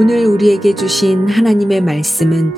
오늘 우리에게 주신 하나님의 말씀은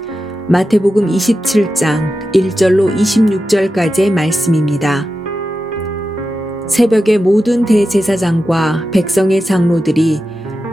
마태복음 27장 1절로 26절까지의 말씀입니다. 새벽에 모든 대제사장과 백성의 장로들이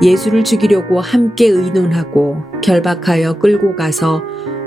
예수를 죽이려고 함께 의논하고 결박하여 끌고 가서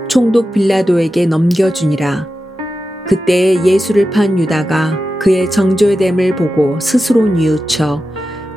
총독 빌라도에게 넘겨주니라. 그때 예수를 판 유다가 그의 정죄됨을 보고 스스로 뉘우쳐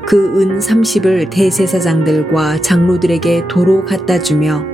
그 은 30을 대제사장들과 장로들에게 도로 갖다 주며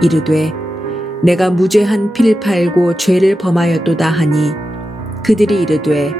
이르되 내가 무죄한 피를 팔고 죄를 범하였도다 하니 그들이 이르되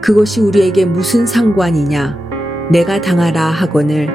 그것이 우리에게 무슨 상관이냐? 내가 당하라 하거늘.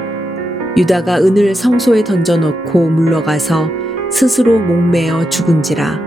유다가 은을 성소에 던져놓고 물러가서 스스로 목매어 죽은지라.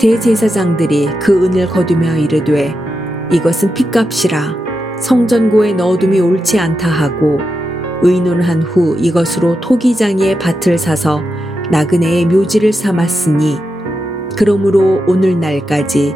대제사장들이 그 은을 거두며 이르되 이것은 핏값이라 성전고에 넣어둠이 옳지 않다 하고 의논한 후 이것으로 토기장이의 밭을 사서 나그네의 묘지를 삼았으니 그러므로 오늘날까지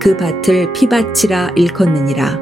그 밭을 피밭이라 일컫느니라.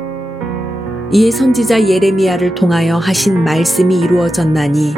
이에 선지자 예레미야를 통하여 하신 말씀이 이루어졌나니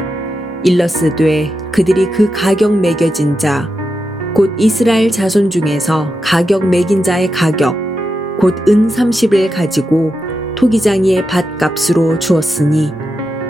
일러스되 그들이 그 가격 매겨진 자, 곧 이스라엘 자손 중에서 가격 매긴 자의 가격, 곧 은 30을 가지고 토기장이의 밭값으로 주었으니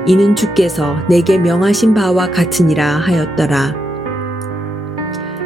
이는 주께서 내게 명하신 바와 같으니라 하였더라.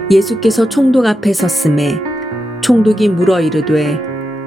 예수께서 총독 앞에 섰음에 총독이 물어 이르되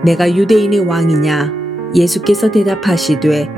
내가 유대인의 왕이냐 예수께서 대답하시되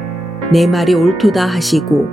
내 말이 옳도다 하시고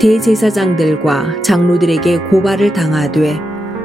대제사장들과 장로들에게 고발을 당하되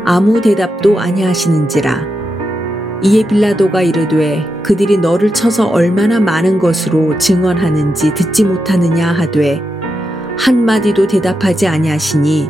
아무 대답도 아니하시는지라 이에 빌라도가 이르되 그들이 너를 쳐서 얼마나 많은 것으로 증언하는지 듣지 못하느냐 하되 한 마디도 대답하지 아니하시니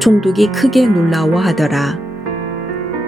총독이 크게 놀라워하더라.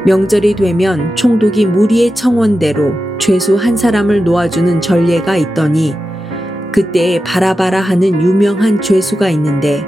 명절이 되면 총독이 무리의 청원대로 죄수 한 사람을 놓아주는 전례가 있더니 그때에 바라바라 하는 유명한 죄수가 있는데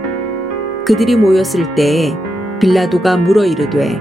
그들이 모였을 때에 빌라도가 물어 이르되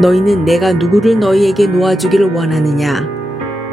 너희는 내가 누구를 너희에게 놓아주기를 원하느냐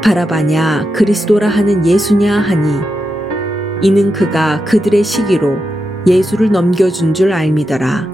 바라바냐 그리스도라 하는 예수냐 하니 이는 그가 그들의 시기로 예수를 넘겨준 줄 알미더라.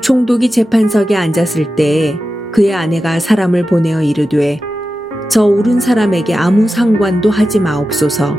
총독이 재판석에 앉았을 때에 그의 아내가 사람을 보내어 이르되 저 오른 사람에게 아무 상관도 하지 마옵소서.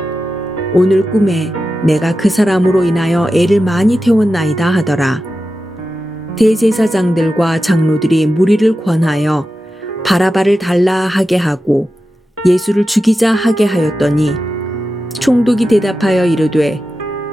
오늘 꿈에 내가 그 사람으로 인하여 애를 많이 태웠나이다 하더라. 대제사장들과 장로들이 무리를 권하여 바라바를 달라 하게 하고 예수를 죽이자 하게 하였더니 총독이 대답하여 이르되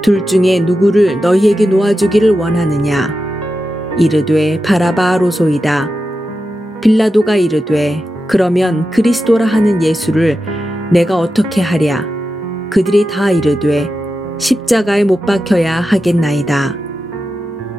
둘 중에 누구를 너희에게 놓아주기를 원하느냐? 이르되 바라바로소이다. 빌라도가 이르되 그러면 그리스도라 하는 예수를 내가 어떻게 하랴? 그들이 다 이르되 십자가에 못 박혀야 하겠나이다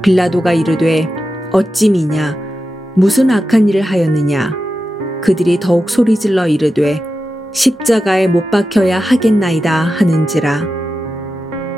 빌라도가 이르되 어찌 미냐? 무슨 악한 일을 하였느냐? 그들이 더욱 소리질러 이르되 십자가에 못 박혀야 하겠나이다 하는지라.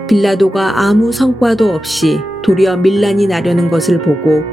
빌라도가 아무 성과도 없이 도리어 밀란이 나려는 것을 보고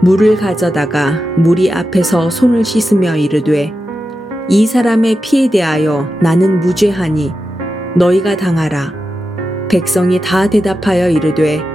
물을 가져다가 무리 앞에서 손을 씻으며 이르되 이 사람의 피에 대하여 나는 무죄하니 너희가 당하라. 백성이 다 대답하여 이르되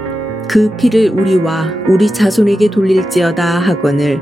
그 피를 우리와 우리 자손에게 돌릴지어다 하거늘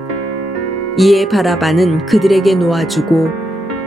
이에 바라바는 그들에게 놓아주고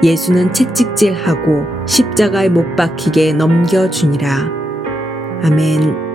예수는 채찍질하고 십자가에 못 박히게 넘겨주니라. 아멘.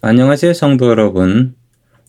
안녕하세요, 성도 여러분.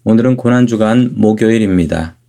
오늘은 고난주간 목요일입니다.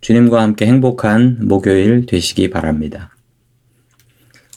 주님과 함께 행복한 목요일 되시기 바랍니다.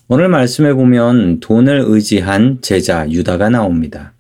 오늘 말씀에 보면 돈을 의지한 제자 유다가 나옵니다.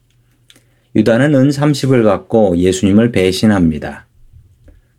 유다는 은 30을 갖고 예수님을 배신합니다.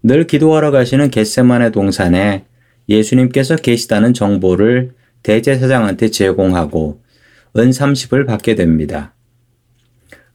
늘 기도하러 가시는 겟세만의 동산에 예수님께서 계시다는 정보를 대제사장한테 제공하고 은 30을 받게 됩니다.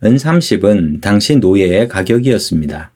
은 30은 당시 노예의 가격이었습니다.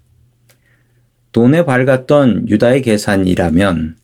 돈에 밝았던 유다의 계산이라면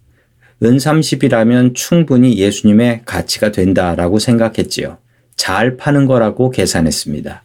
은 30이라면 충분히 예수님의 가치가 된다라고 생각했지요. 잘 파는 거라고 계산했습니다.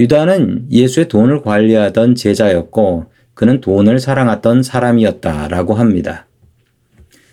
유다는 예수의 돈을 관리하던 제자였고 그는 돈을 사랑했던 사람이었다라고 합니다.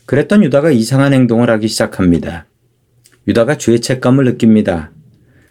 그랬던 유다가 이상한 행동을 하기 시작합니다. 유다가 죄책감을 느낍니다.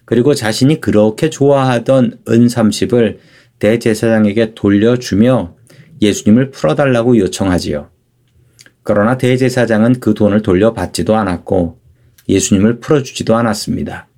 그리고 자신이 그렇게 좋아하던 은 30을 대제사장에게 돌려주며 예수님을 풀어달라고 요청하지요. 그러나 대제사장은 그 돈을 돌려받지도 않았고 예수님을 풀어주지도 않았습니다.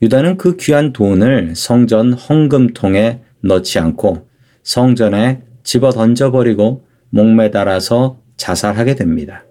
유다는 그 귀한 돈을 성전 헌금통에 넣지 않고 성전에 집어 던져버리고 목매달아서 자살하게 됩니다.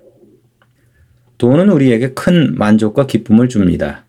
돈은 우리에게 큰 만족과 기쁨을 줍니다.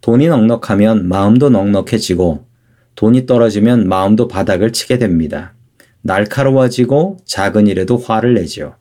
돈이 넉넉하면 마음도 넉넉해지고 돈이 떨어지면 마음도 바닥을 치게 됩니다. 날카로워지고 작은 일에도 화를 내죠.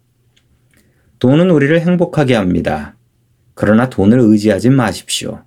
돈은 우리를 행복하게 합니다. 그러나 돈을 의지하지 마십시오.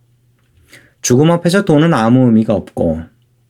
죽음 앞에서 돈은 아무 의미가 없고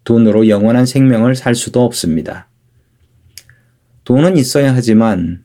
돈으로 영원한 생명을 살 수도 없습니다. 돈은 있어야 하지만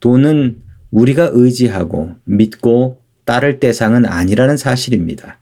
돈은 우리가 의지하고 믿고 따를 대상은 아니라는 사실입니다.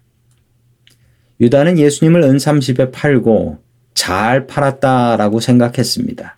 유다는 예수님을 은 30에 팔고 잘 팔았다라고 생각했습니다.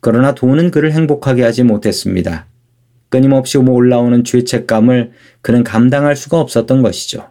그러나 돈은 그를 행복하게 하지 못했습니다. 끊임없이 올라오는 죄책감을 그는 감당할 수가 없었던 것이죠.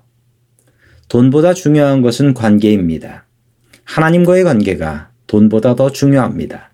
돈보다 중요한 것은 관계입니다. 하나님과의 관계가 돈보다 더 중요합니다.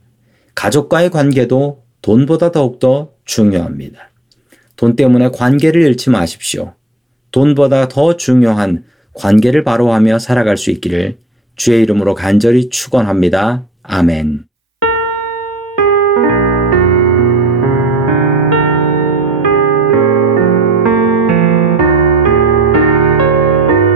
가족과의 관계도 돈보다 더욱더 중요합니다. 돈 때문에 관계를 잃지 마십시오. 돈보다 더 중요한 관계를 바로하며 살아갈 수 있기를 주의 이름으로 간절히 축원합니다. 아멘.